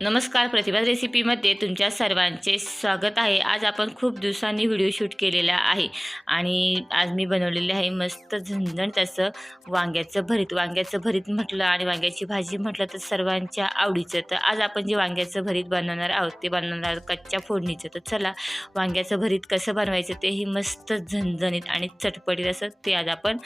नमस्कार प्रतिभा रेसिपीमध्ये तुमच्या सर्वांचे स्वागत आहे. आज आपण खूप दिवसांनी व्हिडिओ शूट केलेला आहे आणि आज मी बनवलेले आहे मस्त झणझण त्याचं वांग्याचं भरीत. वांग्याचं भरीत म्हटलं आणि वांग्याची भाजी म्हटलं तर सर्वांच्या आवडीचं. तर आज आपण जे वांग्याचं भरीत बनवणार आहोत ते बनवणार आहोत कच्च्या फोडणीचं. तर चला वांग्याचं भरीत कसं बनवायचं तेही मस्त झणझणीत आणि चटपटीत असं ते आज आपण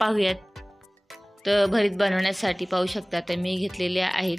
पाहूयात. तर भरीत बनवण्यासाठी पाहू शकता तर मी घेतलेले आहेत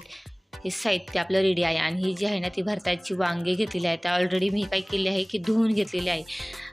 हे साहित्य आपलं रेडी आहे. आणि ही जी आहे ना ती भरताची वांगे घेतलेली आहे त्या ऑलरेडी मी काय केली आहे की धुवून घेतलेली आहे.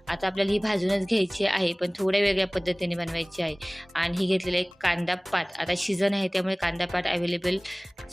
आता आपल्याला ही भाजूनच घ्यायची आहे पण थोड्या वेगळ्या पद्धतीने बनवायची आहे. आणि ही घेतलेली आहे कांदा पात. आता सीझन आहे त्यामुळे कांदा पात अवेलेबल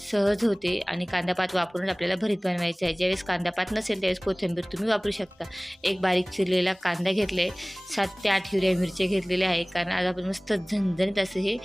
सहज होते आणि कांदा पात वापरून आपल्याला भरीत बनवायचं आहे. ज्यावेळेस कांदा पात नसेल त्यावेळेस कोथिंबीर तुम्ही वापरू शकता. एक बारीक चिरलेला कांदा घेतला आहे सात ते आठ हिरव्या मिरच्या घेतलेल्या आहे कारण आज आपण मस्त झणझणीत असं हे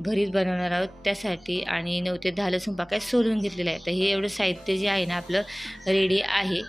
घरीच बनवणार आहोत त्यासाठी आणि नऊ ते दहा लसूण पाकळ्या सोलून घेतलेलं आहे तर हे एवढं साहित्य जे आहे ना आपलं रेडी आहे.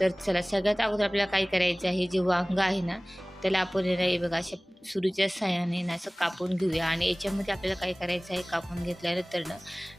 तर चला सगळ्यात अगोदर आपल्याला काय करायचं आहे जे वांग आहे ना त्याला आपण हे बघा अशा सुरूच्या साह्याने ना असं कापून घेऊया. आणि याच्यामध्ये आपल्याला काय करायचं आहे कापून घेतल्यानंतर ना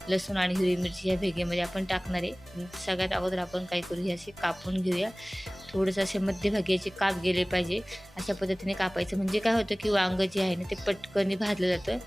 लसूण आणि हिरवी मिरची ह्या भेगेमध्ये आपण टाकणार आहे. सगळ्यात अगोदर आपण काय करू हे असे कापून घेऊया. थोडंसं असे मध्यभागी याचे काप गेले पाहिजे. अशा पद्धतीने कापायचं. म्हणजे काय होतं की वांग जे आहे ना ते पटकन भाजलं जातं.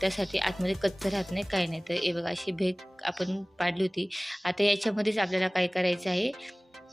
त्यासाठी आतमध्ये कच्चं राहत नाही काही नाही. तर हे बघा अशी भेग आपण पाडली होती. आता याच्यामध्येच आपल्याला काय करायचं आहे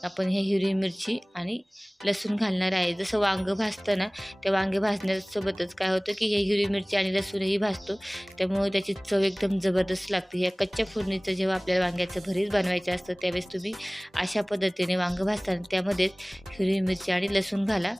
आपण हे हिरवी मिरची आणि लसूण घालणार आहे. जसं वांगं भाजतं ना त्या वांगे भाजण्यासोबतच काय होतं की हे हिरवी मिरची आणि लसूणही भाजतो. त्यामुळे त्याची चव एकदम जबरदस्त लागते. या कच्च्या फोडणीचं जेव्हा आपल्याला वांग्याचं भरीत बनवायचं असतं त्यावेळेस तुम्ही अशा पद्धतीने वांगं भाजताना त्यामध्येच हिरवी मिरची आणि लसूण घाला.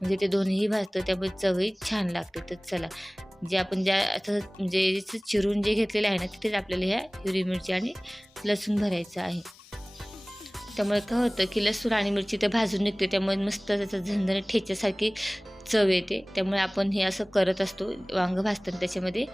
म्हणजे ते दोन्हीही भाजतं त्यामुळे चवही छान लागते. तर चला जे आपण ज्या म्हणजे चिरून जे घेतलेलं आहे ना तिथेच आपल्याला ह्या हिरवी मिरची आणि लसूण भरायचं आहे. त्यामुळे काय होतं की लसूण आणि मिरची तर भाजून निघते त्यामुळे मस्त त्याचं झणझणीत ठेच्यासारखी चव येते. त्यामुळे आपण हे असं करत असतो. वांगं भाजताना त्याच्यामध्ये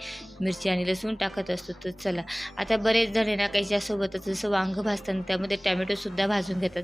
मिरची आणि लसूण टाकत असतो. तर चला. आता बरेच जण आहे ना त्याच्यासोबतच जसं वांगं भाजताना त्यामध्ये टॅमॅटोसुद्धा भाजून घेतात.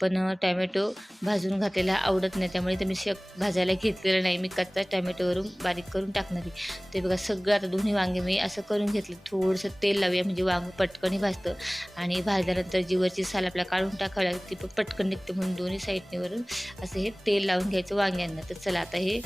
पण टॅमॅटो भाजून घातलेला आवडत नाही. त्यामुळे तर मी शक भाजायला घेतलेलं नाही. मी कच्चा टॅमॅटोवरून बारीक करून टाकणार. आहे ते बघा सगळं आता दोन्ही वांगे मी असं करून घेतलं. थोडंसं तेल लावूया. म्हणजे वांग पटकनही भाजतं. आणि भाजल्यानंतर जी वरची साल आपल्याला काढून टाकावं लागते ती पण पटकन निघते म्हणून दोन्ही साईडनेवरून असं हे तेल लावून घ्यायचं वांग्यांना. तर चला आता हे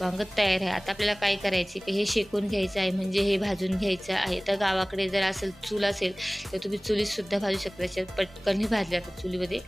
वांग तयार आहे. आता आपल्याला काय करायचे की हे शेकून घ्यायचं आहे म्हणजे हे भाजून घ्यायचं आहे. तर गावाकडे जर असेल चूल असेल तर तुम्ही चुलीतसुद्धा भाजू शकता. त्याच्यात पटकनही भाजल्या जातात चुलीमध्ये.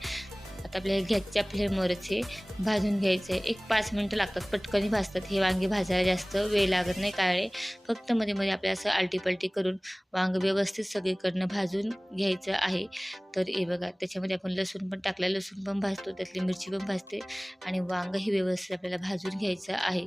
आता आपल्याला गॅसच्या फ्लेमवरच हे भाजून घ्यायचं. आहे एक पाच मिनटं लागतात. पटकनही भाजतात. हे वांगे भाजायला जास्त वेळ लागत नाही काळे. फक्त मध्ये मध्ये आपल्याला असं आलटीपलटी करून वांग व्यवस्थित सगळीकडनं भाजून घ्यायचं आहे. तर हे बघा त्याच्यामध्ये आपण लसूण पण टाकलं लसूण पण भाजतो त्यातली मिरची पण भाजते आणि वांग हे व्यवस्थित आपल्याला भाजून घ्यायचं आहे.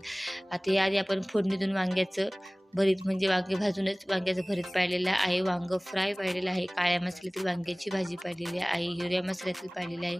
आता याआधी आपण फोडणीतून वांग्याचं भरीत म्हणजे वांगे भाजूनच वांग्याचं भरीत पाळलेलं आहे. वांगं फ्राय पाळलेलं आहे. काळ्या मसाल्यातील वांग्याची भाजी पाळलेली आहे. हिरव्या मसाल्यातील पाळलेली आहे.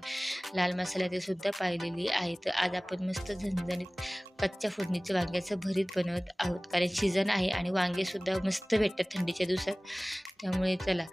लाल मसाल्यातील सुद्धा पाळलेली आहे. तर आज आपण मस्त झणझणीत कच्च्या फोडणीचं वांग्याचं भरीत बनवत आहोत. कारण सीझन आहे आणि वांगेसुद्धा मस्त भेटतात थंडीच्या दिवसात. त्यामुळे चला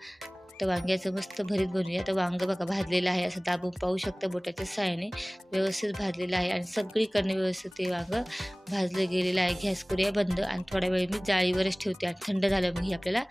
तर वांग्याचं मस्त भरीत बनवूया. तर वांगं बघा भाजलेलं आहे. असं दाबून पाहू शकता बोटाच्या सहाय्याने. व्यवस्थित भाजलेलं आहे आणि सगळीकडनं व्यवस्थित ते वांगं भाजलं गेलेलं आहे. गॅस करूया बंद आणि थोड्या वेळ मी जाळीवरच ठेवते आणि थंड झालं मग ही आपल्याला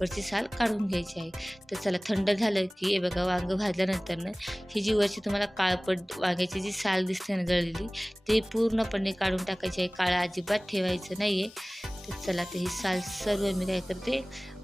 वरची साल काढून घ्यायची आहे. तर चला थंड झालं की हे बघा वांगं भाजल्यानंतरनं ही जी वरची तुम्हाला काळपट वांग्याची जी साल दिसते ना जळलेली ते पूर्णपणे काढून टाकायची आहे. काळा अजिबात ठेवायचं नाही आहे तर चला तर ही साल सर्व मी काय करते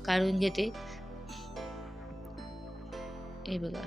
काढून घेते. हे बघा.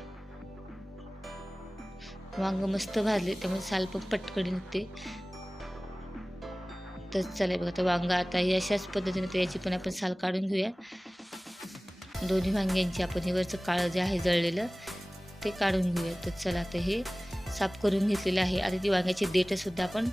वांग मस्त भाजले त्यामुळे साल पण पटकन निघते. तर चला बघा तर वांग आता ही अशाच पद्धतीने तर याची पण आपण साल काढून घेऊया. दोन्ही वांग्यांची आपण हे वरचं काळं जे आहे जळलेलं ते काढून घेऊया. तर चला आता हे साफ करून घेतलेलं आहे. आता ती वांग्याची देठंसुद्धा आपण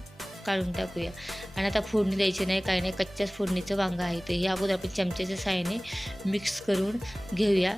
काढून टाकूया. आणि आता फोडणी द्यायची नाही काही नाही कच्च्याच फोडणीचं वांगं आहे. तर हे अगोदर आपण चमच्याच्या साहाय्याने मिक्स करून घेऊया.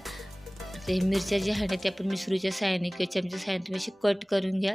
ते मिरच्या ज्या आहे ना त्या आपण मिसरूच्या साहाय्याने किंवा चमच्या साहाय्याने तुम्ही अशी कट करून घ्या.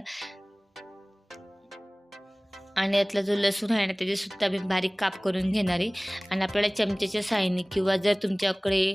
आणि यातला जो लसूण आहे ना त्याचेसुद्धा मी बारीक काप करून घेणार. आहे आणि आपल्याला चमच्याच्या साहाय्याने किंवा जर तुमच्याकडे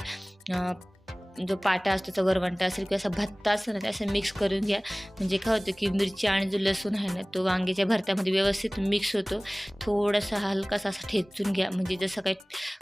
जो पाटा असतो त्याचा वरवंटा असेल किंवा असा भत्ता असतो ना ते असं मिक्स करून घ्या. म्हणजे काय होतं की मिरची आणि जो लसूण आहे ना तो वांग्याच्या भरत्यामध्ये व्यवस्थित मिक्स होतो. थोडासा हलकासा असा ठेचून घ्या. म्हणजे जसं काही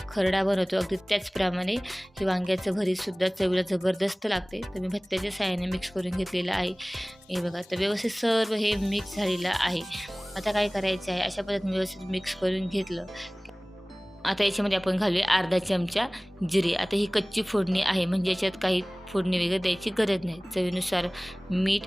खरडा बनवतो अगदी त्याचप्रमाणे हे वांग्याचं भरीतसुद्धा चवीला जबरदस्त लागते. तर मी भत्त्याच्या साह्याने मिक्स करून घेतलेलं आहे. हे बघा तर व्यवस्थित सर्व हे मिक्स झालेलं आहे. आता काय करायचं आहे? अशा पद्धतीने व्यवस्थित मिक्स करून घेतलं. आता याच्यामध्ये आपण घालूया अर्धा चमचा जिरे. आता ही कच्ची फोडणी आहे म्हणजे याच्यात काही फोडणी वगैरे द्यायची गरज नाही. चवीनुसार मीठ.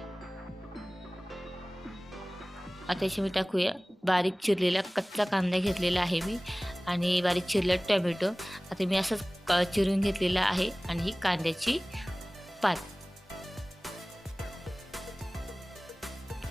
आता याच्यामध्ये टाकूया बारीक चिरलेला कच्चा कांदा घेतलेला आहे मी आणि बारीक चिरलेला टोमॅटो. आता मी असंच क चिरून घेतलेला आहे आणि ही कांद्याची पात.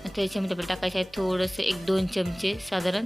आता याच्यामध्ये आपल्याला टाकायचं आहे थोडंसं एक दोन चमचे साधारण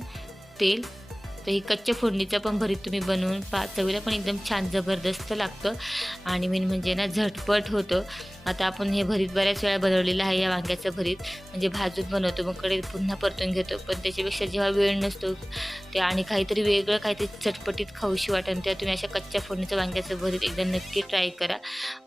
तेल. तर ही कच्च्या फोडणीचं पण भरीत तुम्ही बनवून पा चवीला पण एकदम छान जबरदस्त लागतं. आणि मेन म्हणजे ना झटपट होतं. आता आपण हे भरीत बऱ्याच वेळा बनवलेलं आहे या वांग्याचं भरीत. म्हणजे भाजून बनवतो मग कडे पुन्हा परतून घेतो. पण त्याच्यापेक्षा जेव्हा वेळ नसतो ते आणि काहीतरी वेगळं काहीतरी चटपटीत खाऊशी वाटेल तेव्हा तुम्ही अशा कच्च्या फोडणीचं वांग्याचं भरीत एकदा नक्की ट्राय करा.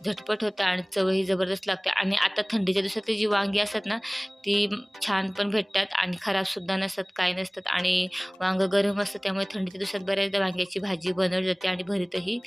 झटपट होतं आणि चवही जबरदस्त लागते. आणि आता थंडीच्या दिवसातली जी वांगी असतात ना ती छान पण भेटतात आणि खराबसुद्धा नसतात काय नसतात. आणि वांगं गरम असतं त्यामुळे थंडीच्या दिवसात बऱ्याचदा वांग्याची भाजी बनवली जाते आणि भरीतही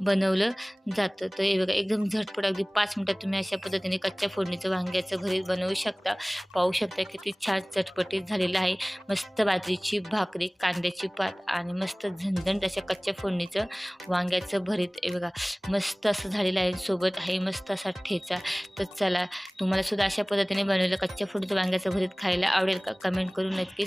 बनवलं जातं. तर हे बघा एकदम झटपट अगदी पाच मिनटात तुम्ही अशा पद्धतीने कच्च्या फोडणीचं वांग्याचं भरीत बनवू शकता. पाहू शकता किती छान चटपटीत झालेलं आहे. मस्त बाजरीची भाकरी कांद्याची पात आणि मस्त झणझणीत अशा कच्च्या फोडणीचं वांग्याचं भरीत. हे बघा मस्त असं झालेलं आहे. सोबत आहे मस्त असा ठेचा. तर चला तुम्हाला सुद्धा अशा पद्धतीने बनवलं कच्च्या फोडणीचं वांग्याचं भरीत खायला आवडेल का? कमेंट करून नक्की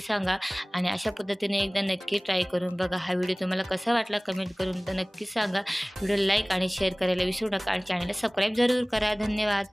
सांगा. आणि अशा पद्धतीने एकदा नक्की ट्राय करून बघा. हा व्हिडिओ तुम्हाला कसा वाटला कमेंट करून तर नक्की सांगा. व्हिडिओ लाईक आणि शेअर करायला विसरू नका आणि चॅनलला सबस्क्राईब जरूर करा. धन्यवाद. は